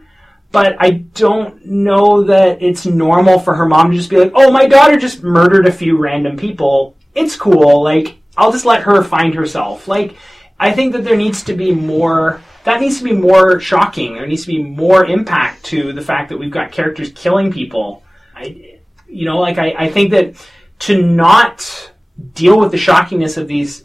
But I don't know that it's normal for her mom to just be like, "Oh, my daughter just murdered a few random people. It's cool. Like, I'll just let her find herself." Like, I think that there needs to be more. That needs to be more shocking. There needs to be more impact to the fact that we've got characters killing people. I, you know, like I, I think that to not deal with the shockingness of these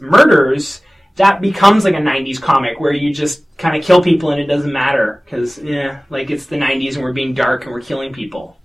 murders, that becomes like a '90s comic where you just kind of kill people and it doesn't matter because, yeah, like it's the '90s and we're being dark and we're killing people.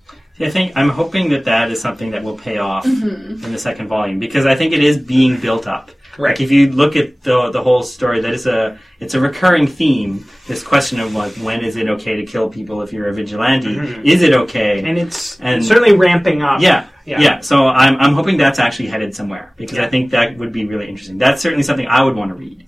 I think I'm hoping that that is something that will pay off Mm-hmm. in the second volume because I think it is being built up. Right. Like if you look at the the whole story, that is a it's a recurring theme. This question of like when is it okay to kill people if you're a vigilante? Is it okay? And it's And- certainly ramping up. yeah, Yeah. yeah, So I'm I'm hoping that's actually headed somewhere because Yeah. I think that would be really interesting. That's certainly something I would want to read.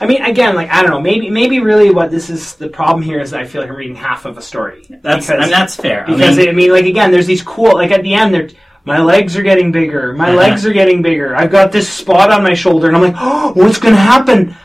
I mean, again, like I don't know, maybe maybe really what this is the problem here is that I feel like I'm reading half of a story. That's Because- and that's fair. I Because mean, I mean, like again, there's these cool. Like at the end, they're my legs are getting bigger. My Uh-huh. legs are getting bigger. I've got this spot on my shoulder, and I'm like, oh, what's going to happen?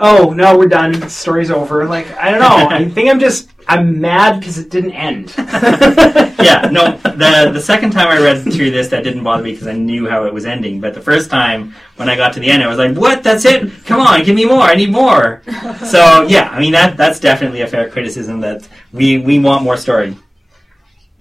Oh no, we're done. The story's over. Like I don't know. I think I'm just I'm mad because it didn't end. yeah, no. The the second time I read through this, that didn't bother me because I knew how it was ending. But the first time, when I got to the end, I was like, "What? That's it? Come on, give me more! I need more!" so yeah, I mean that that's definitely a fair criticism that we we want more story.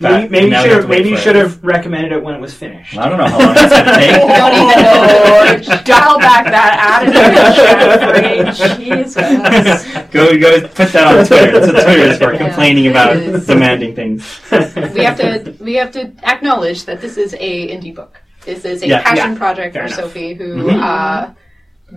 But Maybe, maybe you should have have to wait maybe you should have recommended it when it was finished. I don't know how long it's going to take. don't even know. Dial back that attitude. Jesus. Go, go, put that on Twitter. That's what Twitter is for, Yeah. complaining about It is. demanding things. we have to we have to acknowledge that this is a indie book. This is a Yeah. passion Yeah. project for enough. Sophie, who Mhm. uh,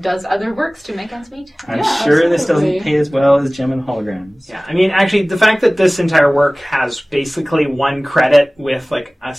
does other works to make ends meet. I'm Yeah, sure this doesn't pay as well as Jem and Holograms. Yeah, I mean, actually, the fact that this entire work has basically one credit with like a,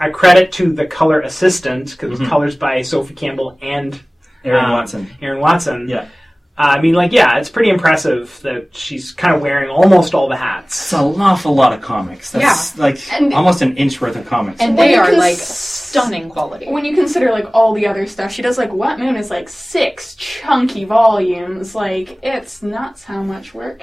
a credit to the color assistant because Mhm. it's colors by Sophie Campbell and Aaron Um, Watson. Aaron Watson. Yeah. Uh, I mean, like, yeah, it's pretty impressive that she's kind of wearing almost all the hats. It's an awful lot of comics. That's like And- almost an inch worth of comics. And When they you are cons- like stunning quality. When you consider like all the other stuff she does, like Wet Moon is like six chunky volumes. Like it's nuts how much work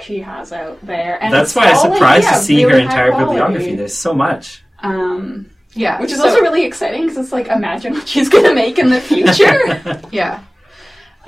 she has out there. And That's it's why I'm all, like, surprised yeah, to see her really high entire quality. bibliography. There's so much. Um, Yeah, which is so- also really exciting because it's like imagine what she's gonna make in the future. yeah.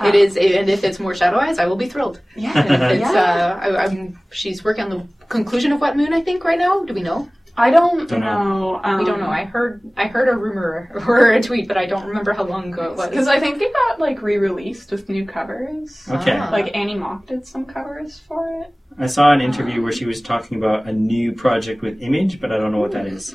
It is, and if it's more Shadow Eyes, I will be thrilled. yeah, It's, yeah. uh, I, I'm, she's working on the conclusion of Wet Moon, I think, right now. Do we know? I don't, Don't know. know. Um, we don't know. I heard, I heard a rumor or a tweet, but I don't remember how long ago it was. because I think it got like re-released with new covers. Okay. Ah. Like Annie Mok did some covers for it. I saw an interview where she was talking about a new project with Image, but I don't know what that is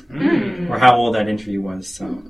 Hmm. or how old that interview was. So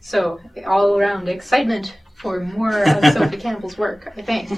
So all around excitement for more of Sophie Campbell's work, I think.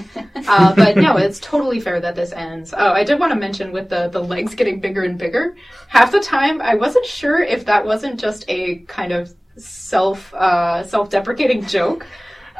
Uh, but no, it's totally fair that this ends. Oh, I did want to mention with the the legs getting bigger and bigger. Half the time, I wasn't sure if that wasn't just a kind of self uh, self deprecating joke.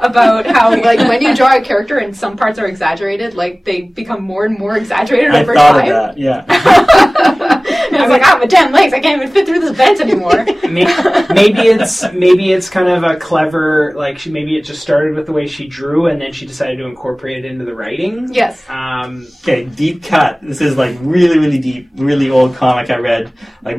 About how, like, when you draw a character and some parts are exaggerated, like they become more and more exaggerated I over thought time. of that. Yeah. and I was like, ah, my damn legs! I can't even fit through this vent anymore. May- maybe it's maybe it's kind of a clever like she, maybe it just started with the way she drew and then she decided to incorporate it into the writing. yes. Um, Okay, deep cut. This is like really, really deep, really old comic I read. Like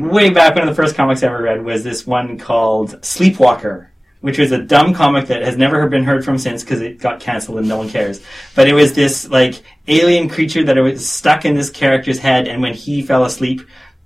way back one of the first comics I ever read was this one called Sleepwalker, which was a dumb comic that has never been heard from since because it got canceled and no one cares. But it was this like alien creature that was stuck in this character's head, and when he fell asleep,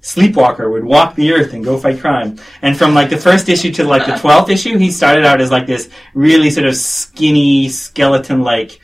Sleepwalker would walk the earth and go fight crime. And from like the first issue to like the twelfth issue, he started out as like this really sort of skinny skeleton like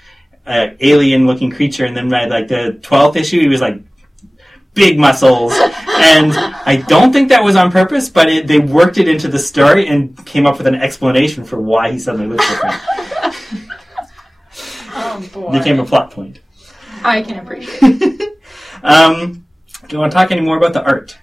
uh, alien looking creature, and then by like the twelfth issue, he was like big muscles. and I don't think that was on purpose, but it, they worked it into the story and came up with an explanation for why he suddenly looked different. Oh boy. Became a plot point. I can appreciate it. Um, do you want to talk any more about the art?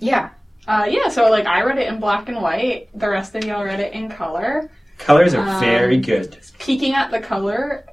Yeah. Uh, yeah, so like I read it in black and white. The rest of y'all read it in color. Colors are Um, very good. Peeking at the color,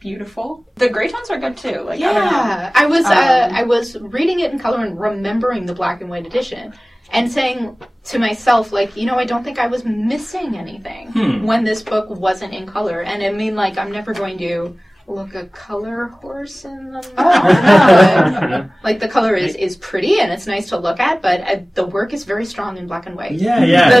beautiful. The gray tones are good too. Like I don't know. Yeah, I was uh, Um, I was reading it in color and remembering the black and white edition, and saying to myself, like, you know, I don't think I was missing anything Hmm. when this book wasn't in color. And I mean, like, I'm never going to look a color horse in the mouth. like the color is is pretty and it's nice to look at, but uh, the work is very strong in black and white. Yeah, yeah.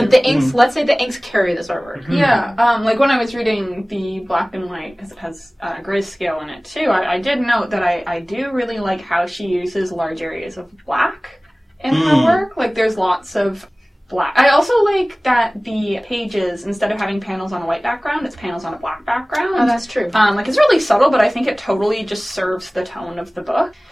The, the inks, let's say the inks carry this artwork. Yeah, um, like when I was reading the black and white, because it has uh, grayscale in it too, I, I did note that I, I do really like how she uses large areas of black in Mm. her work. Like there's lots of black. I also like that the pages, instead of having panels on a white background, it's panels on a black background. Oh, that's true. Um, like it's really subtle, but I think it totally just serves the tone of the book.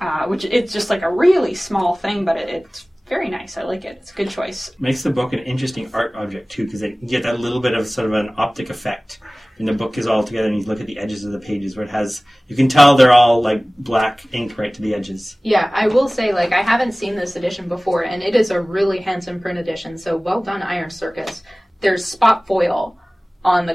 Uh, which it's just like a really small thing, but it, it's very nice. I like it. It's a good choice. Makes the book an interesting art object too, because you get that little bit of sort of an optic effect. And the book is all together, and you look at the edges of the pages where it has, you can tell they're all like black ink right to the edges. Yeah, I will say, like, I haven't seen this edition before, and it is a really handsome print edition, so well done, Iron Circus. There's spot foil on the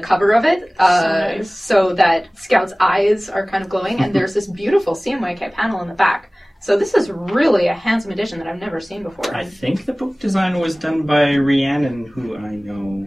cover of it, uh, nice. so that Scout's eyes are kind of glowing, and there's this beautiful CMYK panel in the back. So this is really a handsome edition that I've never seen before. I think the book design was done by Rhiannon, who I know.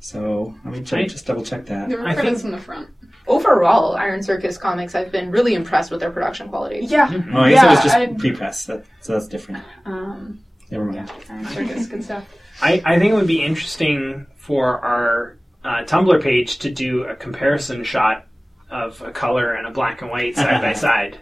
So let me check, Right. just double check that. There were I credits in the front. Overall, Iron Circus comics, I've been really impressed with their production quality. Yeah. Oh, I guess it was just I- pre-press, that, so that's different. Um, Never mind. Iron Circus, good stuff. I, I think it would be interesting for our uh, Tumblr page to do a comparison shot of a color and a black and white side by side.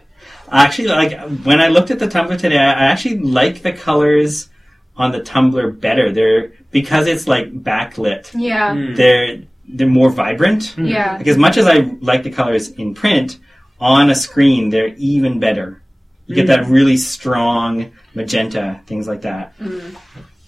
Actually, like when I looked at the Tumblr today, I I actually like the colors on the Tumblr better. They're because it's like backlit. Yeah. Mm. They're they're more vibrant. Hmm. Yeah. Like as much as I like the colors in print, on a screen they're even better. You get that hmm. really strong magenta, things like that. Hmm.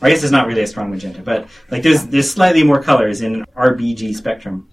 I guess it's not really a strong magenta, but like there's there's slightly more colors in an RBG spectrum.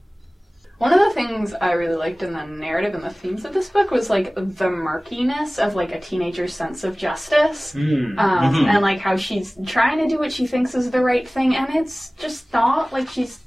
One of the things I really liked in the narrative and the themes of this book was like the murkiness of like a teenager's sense of justice. Mm. Um, Mhm. and like how she's trying to do what she thinks is the right thing, and it's just not like she's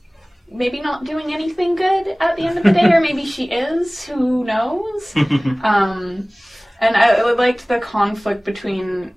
maybe not doing anything good at the end of the day, or maybe she is. Who knows? um, and I, I liked the conflict between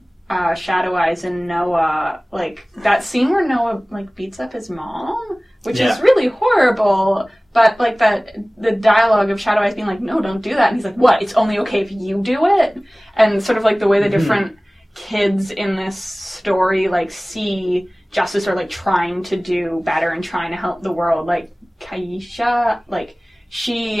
uh, Shadow Eyes and Noah. Like that scene where Noah like beats up his mom, which Yeah. is really horrible. But like that, the dialogue of Shadow Eyes being like, "No, don't do that," and he's like, "What? It's only okay if you do it." And sort of like the way the mm-hmm. different kids in this story like see justice or like trying to do better and trying to help the world. Like Kaisha, like she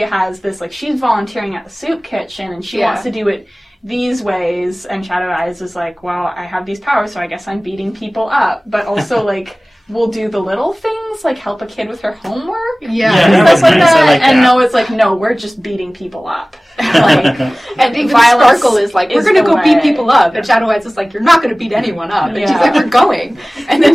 has this like she's volunteering at the soup kitchen and she Yeah. wants to do it these ways and Shadow Eyes is like, well, I have these powers, so I guess I'm beating people up. But also like we'll do the little things, like help a kid with her homework. Yeah. Yeah, and that stuff like nice. That. like and that. Noah's like, no, we're just beating people up. like, And even Violence Sparkle is like, we're is gonna the go beat people up. And Shadow Eyes is like, you're not gonna beat anyone up. And she's like, we're going. And then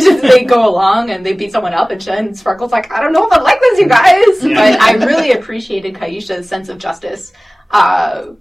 just, they go along and they beat someone up. And, Jen- and Sparkle's like, I don't know if I like this, you guys. Yeah. But I really appreciated Kaisha's sense of justice. Uh,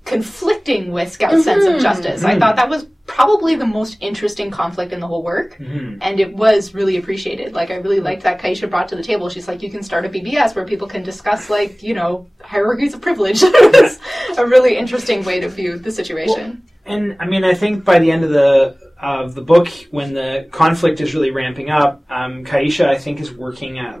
conflicting with Scout's sense of Mhm. justice. I thought that was probably the most interesting conflict in the whole work. Mhm. And it was really appreciated. Like, I really liked that Kaisha brought to the table. She's like, you can start a BBS where people can discuss, like, you know, hierarchies of privilege. it was a really interesting way to view the situation. And I mean, I think by the end of the of the book, when the conflict is really ramping up, um, Kaisha, I think, is working at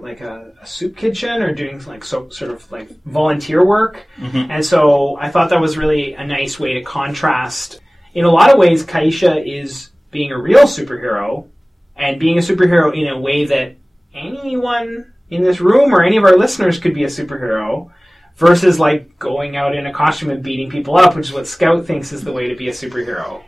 like a, a soup kitchen or doing like so sort of like volunteer work. Mhm. And so I thought that was really a nice way to contrast. In a lot of ways, Kaisha is being a real superhero and being a superhero in a way that anyone in this room or any of our listeners could be a superhero versus like going out in a costume and beating people up, which is what Scout thinks is the way to be a superhero.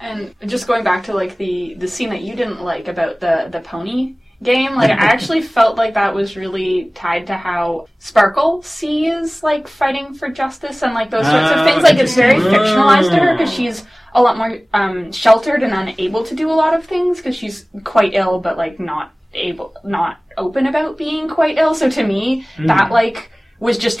And just going back to like the the scene that you didn't like about the the pony game, like I actually felt like that was really tied to how Sparkle sees like fighting for justice and like those sorts Oh, of ah, things. Like it's very fictionalized to her ah. because she's a lot more um, sheltered and unable to do a lot of things because she's quite ill, but like not able, not open about being quite ill. So to me, that hmm. like was just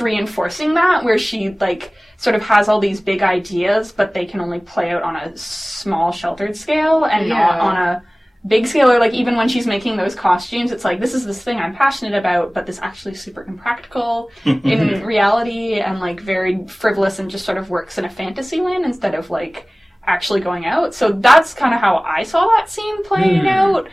reinforcing that where she like sort of has all these big ideas but they can only play out on a small sheltered scale and not on a big scale. Or like even when she's making those costumes it's like this is this thing i'm passionate about but this actually is super impractical in reality and like very frivolous and just sort of works in a fantasy land instead of like actually going out. So that's kind of how i saw that scene playing Hmm. out.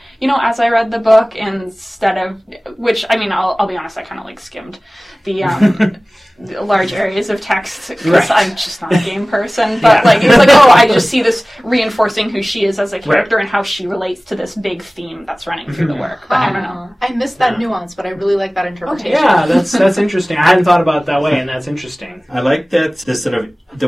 You know as i read the book instead of which i mean i'll, I'll be honest i kind of like skimmed the um large areas of text because Right. i'm just not a game person but Yeah. like it's like oh i just see this reinforcing who she is as a character and how she relates to this big theme that's running through the work but i don't know I missed that nuance, but I really like that interpretation. Yeah, that's that's interesting. I hadn't thought about it that way, and that's interesting. I like that this sort of the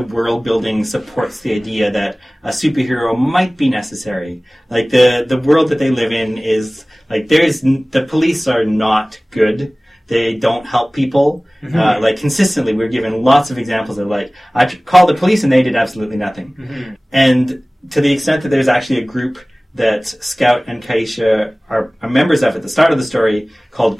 world building supports the idea that a superhero might be necessary. Like the the world that they live in is like there's the police are not good. They don't help people. Uh, like consistently, we're given lots of examples of like I called the police and they did absolutely nothing. And to the extent that there's actually a group that Scout and Kaisha are, are members of at the start of the story called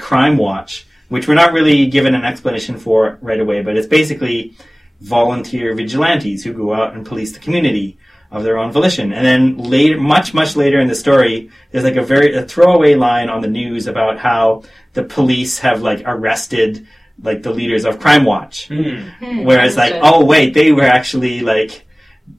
Crime Watch, which we're not really given an explanation for right away, but it's basically volunteer vigilantes who go out and police the community of their own volition. And then later, much, much later in the story, there's like a very, a throwaway line on the news about how the police have like arrested like the leaders of Crime Watch. Hmm. Whereas like, oh wait, they were actually like,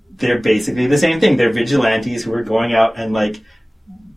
they're basically the same thing. They're vigilantes who are going out and like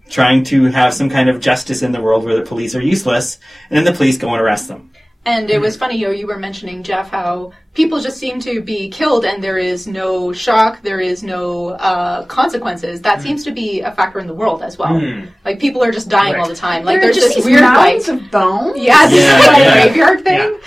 trying to have some kind of justice in the world where the police are useless, and then the police go and arrest them. And it was funny, yo, you were mentioning, Jeff, how people just seem to be killed and there is no shock, there is no uh, consequences. That seems to be a factor in the world as well. Hmm. Like, people are just dying Right. all the time. Like, there are there's just this these weird, like, mounds of bone yeah, this Yeah, like, yeah. graveyard thing.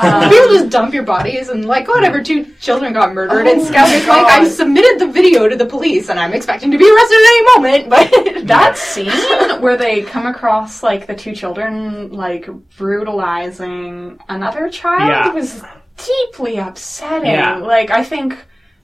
Um, People just dump your bodies and like whatever. Two children got murdered, and Oh Scout is like, "I submitted the video to the police, and I'm expecting to be arrested at any moment." But that scene where they come across like the two children like brutalizing another child Yeah. was deeply upsetting. Yeah. Like I think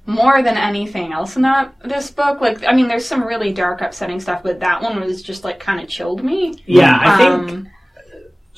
more than anything else in that this book, like I mean, there's some really dark, upsetting stuff, but that one was just like kind of chilled me. Yeah, I think.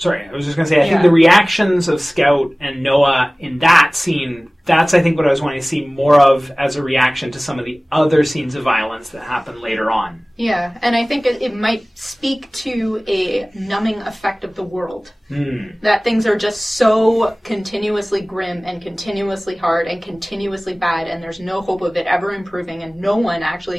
Sorry, I was just going to say, I think the reactions of Scout and Noah in that scene, that's, I think, what I was wanting to see more of as a reaction to some of the other scenes of violence that happen later on. yeah, and I think it, it might speak to a numbing effect of the world. Hmm. that things are just so continuously grim and continuously hard and continuously bad, and there's no hope of it ever improving, and no one actually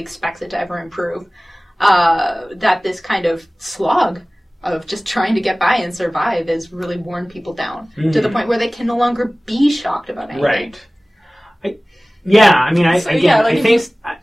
expects it to ever improve. Uh, that this kind of slog of just trying to get by and survive has really worn people down to the point where they can no longer be shocked about anything. Right. I, yeah, I mean, I, So, again, yeah, like I think you s- I,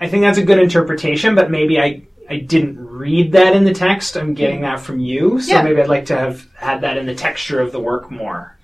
I think that's a good interpretation, but maybe I I didn't read that in the text. I'm getting that from you, so Yeah. maybe I'd like to have had that in the texture of the work more.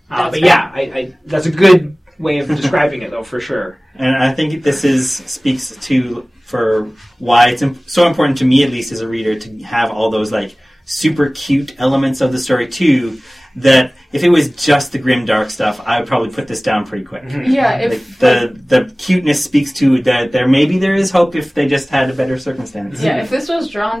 Uh, but fair. yeah, I, I, that's a good way of describing it, though, for sure. And I think this is speaks to for why it's im- so important to me, at least as a reader, to have all those like super cute elements of the story too. That if it was just the grim dark stuff, I would probably put this down pretty quick. yeah, Like, if the the cuteness speaks to that there maybe there is hope if they just had a better circumstance. yeah, if this was drawn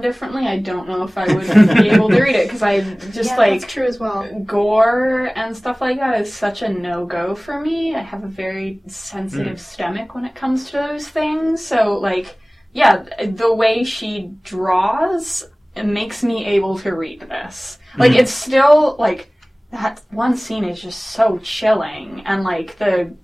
differently, I don't know if I would be able to read it because I just Yeah, like that's true as well. gore and stuff like that is such a no go for me. I have a very sensitive mm. stomach when it comes to those things. So, like, yeah, the way she draws it makes me able to read this. Like, mm-hmm. it's still like that one scene is just so chilling, and like the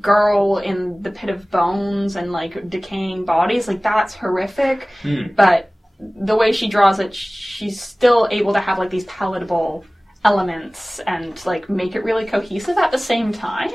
girl in the pit of bones and like decaying bodies, like that's horrific. Hmm. But the way she draws it, she's still able to have like these palatable elements and like make it really cohesive at the same time,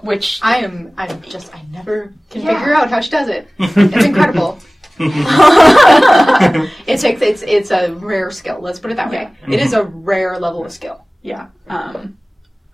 which I am. I'm just. I never can Yeah. figure out how she does it. It's incredible. it takes. It's. It's a rare skill. Let's put it that way. It is a mm-hmm. rare level of skill. Yeah, um,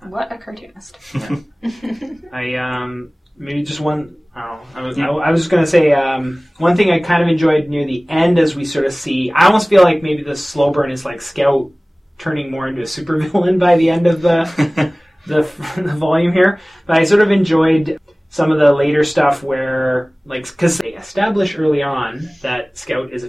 what a cartoonist. I um maybe just one. I don't. I was I, I was just gonna say um, one thing I kind of enjoyed near the end as we sort of see. I almost feel like maybe the slow burn is like Scout turning more into a supervillain by the end of the the, the volume here. But I sort of enjoyed some of the later stuff where like because they establish early on that Scout is a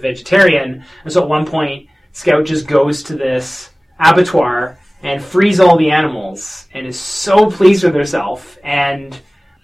vegetarian, and so at one point Scout just goes to this abattoir and frees all the animals and is so pleased with herself and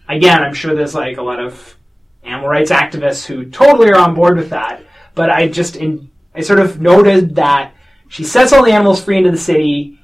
again, I'm sure there's like a lot of animal rights activists who totally are on board with that. But I just in I sort of noted that she sets all the animals free into the city,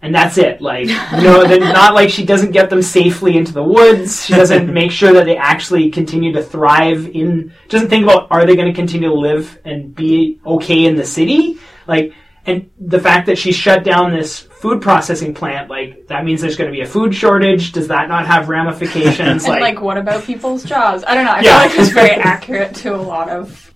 and that's it. Like you know, not like she doesn't get them safely into the woods. She doesn't make sure that they actually continue to thrive in. Doesn't think about are they going to continue to live and be okay in the city. Like and the fact that she shut down this food processing plant, like that means there's going to be a food shortage. Does that not have ramifications? And like, what about people's jobs? I don't know. I Yeah. feel like it's very accurate to a lot of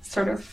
sort of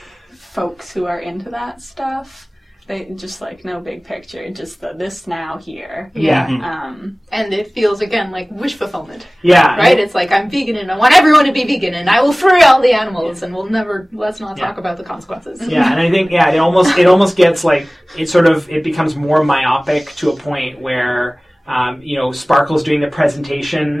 folks who are into that stuff. They just like no big picture, just the this now here. yeah, Um, And it feels again like wish fulfillment, yeah, right? It's like I'm vegan and I want everyone to be vegan and I will free all the animals and we'll never let's not talk about the consequences. Yeah, and I think yeah, it almost it almost gets like it sort of it becomes more myopic to a point where um, you know Sparkle's doing the presentation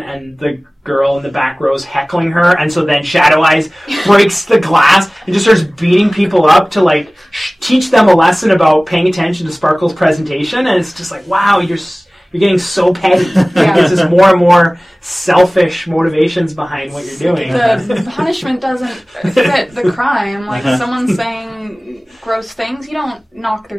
and the girl in the back row is heckling her, and so then Shadow Eyes breaks the glass and just starts beating people up to like sh- teach them a lesson about paying attention to Sparkle's presentation, and it's just like wow, you're. s- You're getting so petty. Yeah. There's just more and more selfish motivations behind what you're doing. the punishment doesn't fit the crime. Like someone saying gross things, you don't knock their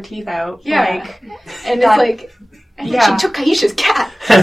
teeth out. Yeah. Like, And That- it's like and Yeah. she took Kaisha's cat. yeah,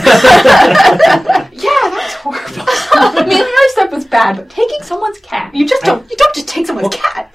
that's horrible. I mean, the other stuff was bad, but taking someone's cat. You just don't you don't just take someone's cat.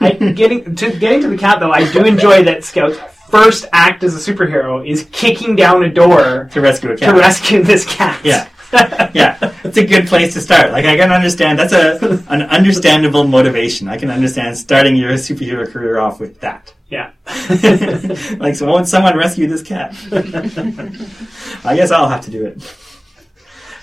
I, getting to getting to the cat though, I do enjoy that Scout's first act as a superhero is kicking down a door to rescue a cat. to rescue this cat. Yeah. yeah, it's a good place to start. Like I can understand that's a an understandable motivation. I can understand starting your superhero career off with that. Yeah. like, so won't someone rescue this cat? I guess I'll have to do it.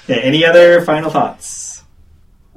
Okay, any other final thoughts?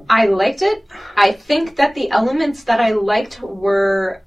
I liked it. I think that the elements that I liked were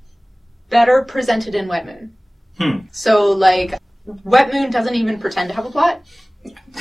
better presented in Wet Moon. Hmm. So, like, Wet Moon doesn't even pretend to have a plot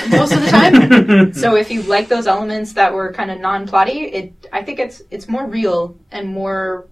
most of the time. so, if you like those elements that were kind of non-plotty, it I think it's it's more real and more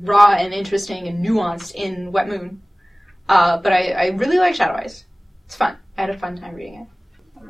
raw and interesting and nuanced in Wet Moon. Uh, but I, I really like Shadow Eyes. It's fun. I had a fun time reading it.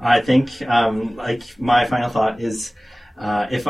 I think, um, like, my final thought is uh, if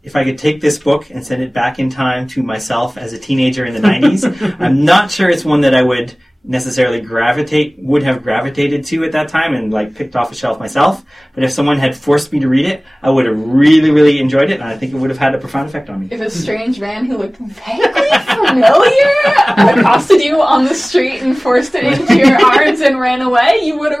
if I could take this book and send it back in time to myself as a teenager in the 90s, I'm not sure it's one that I would necessarily gravitate would have gravitated to at that time and like picked off a shelf myself but if someone had forced me to read it i would have really really enjoyed it and i think it would have had a profound effect on me If a strange man who looked vaguely familiar accosted you on the street and forced it into your arms and ran away, you would have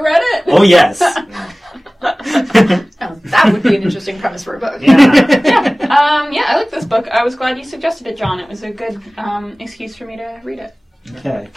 read it. oh yes Oh, that would be an interesting premise for a book. Yeah. Um, yeah, I like this book. I was glad you suggested it, John. It was a good um, excuse for me to read it. okay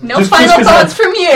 No Just- final just thoughts from you.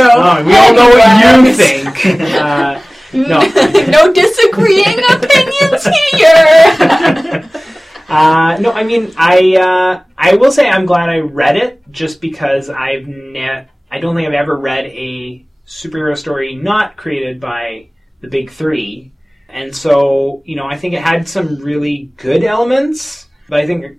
We all know what you think. Uh, no. no disagreeing opinions here. Uh, no, I mean, I uh, I will say I'm glad I read it just because I've ne- I don't think I've ever read a superhero story not created by the big three, and so you know I think it had some really good elements, but I think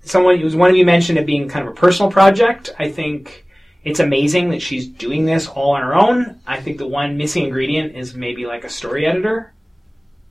someone it was one of you mentioned it being kind of a personal project. I think it's amazing that she's doing this all on her own. I think the one missing ingredient is maybe like a story editor,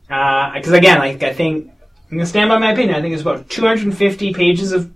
uh, because again, like I think I'm gonna stand by my opinion. I think it's about 250 pages of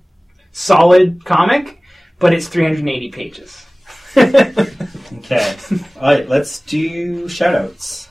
solid comic, but it's 380 pages. okay all right let's do shout outs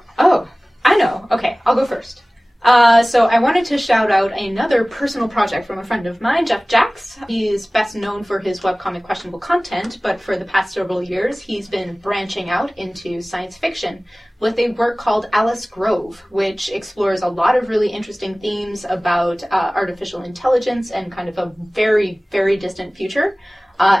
Oh, I know. Okay, I'll go first. Uh, so I wanted to shout out another personal project from a friend of mine, Jeph Jacques. He's best known for his webcomic questionable content, but for the past several years, he's been branching out into science fiction with a work called Alice Grove, which explores a lot of really interesting themes about uh, artificial intelligence and kind of a very, very distant future. Uh,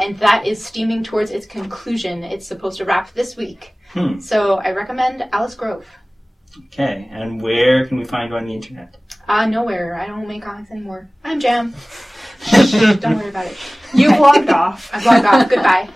and that is steaming towards its conclusion. It's supposed to wrap this week. Hmm. So I recommend Alice Grove. Okay and where can we find you on the internet Uh, nowhere. I don't make comics anymore. I'm Jam. Don't worry about it. You logged off. I'm logged off. Goodbye.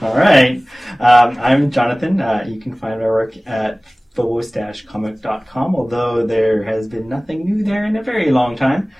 All right. Um, I'm Jonathan. Uh, you can find my work at phobos-comic.com, although there has been nothing new there in a very long time.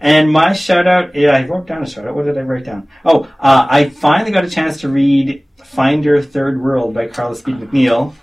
And my shout out, yeah, I wrote down a shout out. What did I write down? Oh, uh, I finally got a chance to read Finder Third World by Carla Speed McNeil.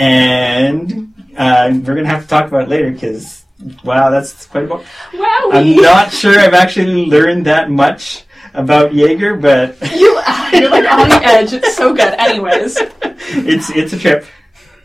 And uh, we're going to have to talk about it later because, wow, that's quite a book. Wow. I'm not sure I've actually learned that much about Jaeger, but You, you're like on the edge. It's so good. Anyways, it's it's a trip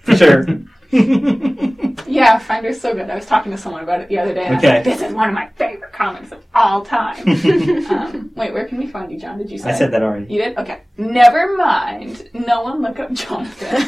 for sure. yeah, Finder's so good. I was talking to someone about it the other day. And I was Okay. like, this is one of my favorite comics of all time. um, wait, where can we find you, John? Did you say? I said that already. You did? Okay. Never mind. No one look up Jonathan.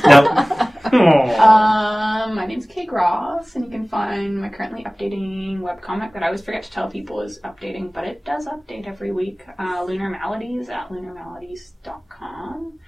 No. Oh. Um, my name's Kay Gross, and you can find my currently updating webcomic that I always forget to tell people is updating, but it does update every week. Uh, Lunar Maladies at lunarmaladies.com.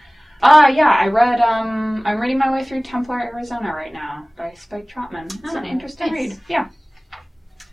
Uh, yeah, I read, um, I'm reading my way through Templar Arizona right now by Spike Trotman. It's an Oh, interesting nice. read. Yeah.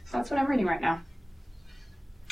So that's what I'm reading right now.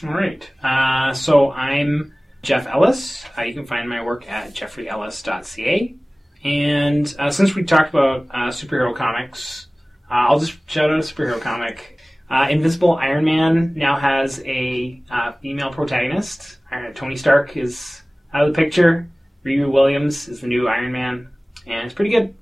All right. Uh, so I'm Jeff Ellis. Uh, you can find my work at jeffreyellis.ca. And uh, since we talked about uh, superhero comics, uh, I'll just shout out a superhero comic. Uh, Invincible Iron Man now has a uh, female protagonist. Uh, Tony Stark is out of the picture. Riri Williams is the new Iron Man, and it's pretty good.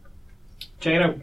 Check it out.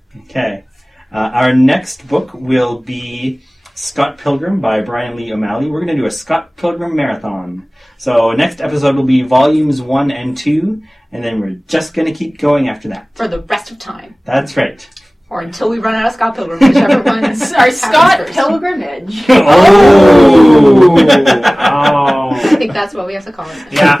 Okay. Uh, our next book will be Scott Pilgrim by Brian Lee O'Malley. We're going to do a Scott Pilgrim marathon. So next episode will be volumes one and two, and then we're just going to keep going after that. For the rest of time. That's right. Or until we run out of Scott Pilgrim, whichever one. Our Scott first. Pilgrimage. oh! Oh, I think that's what we have to call it. yeah,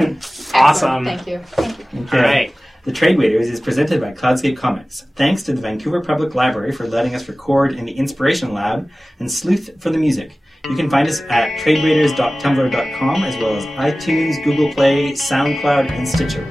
Excellent. awesome. Thank you. Thank you. Okay. All right. The Trade Waiters is presented by Cloudscape Comics. Thanks to the Vancouver Public Library for letting us record in the Inspiration Lab and Sleuth for the music. You can find us at tradewaiters.tumblr.com as well as iTunes, Google Play, SoundCloud, and Stitcher.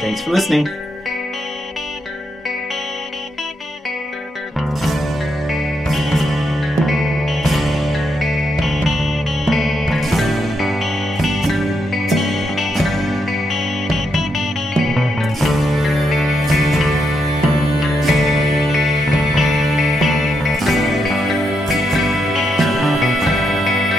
Thanks for listening.